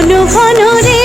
ঘন ঘন রে,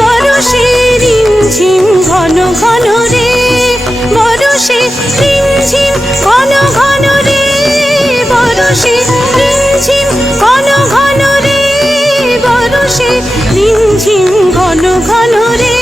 বরষে রিমঝিম ঘন ঘন রে, বরষে রিমঝিম ঘন ঘন রে, বরষে রিমঝিম ঘন ঘন রে, বরষে রিমঝিম ঘন ঘন রে,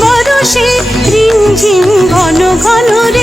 বরষে রিমঝিম ঘন ঘন রে।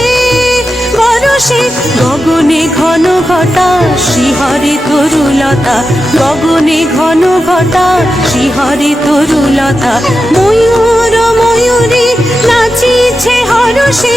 গগনে ঘন ঘটা শিহরে তরুলতা গগনে ঘন ঘটা শিহরে তরুলতা। ময়ূর ময়ূরী নাচিছে হরষে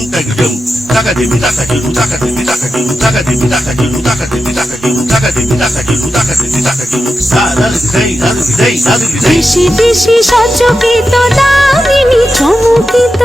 taka jiru, taka demi taka jiru, taka demi taka jiru, taka demi taka jiru, taka demi taka jiru, taka demi taka jiru. Da da da day, da da day, da da day. বেশি বেশি সচকিত দামিনী চমকিত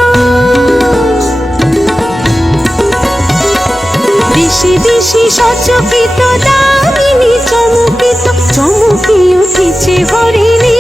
বেশি বেশি সচকিত দামিনী চমকিত চমকি উঠেছে হরিণী।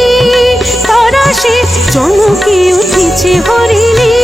তরাসে চমকি উঠেছে হরিণী।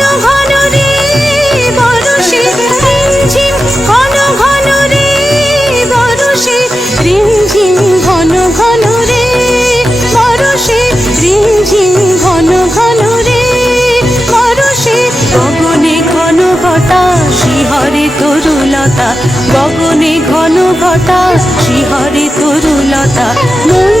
তরুলতা গগনে ঘন ঘটা শিহরে তরুলতা ময়ূর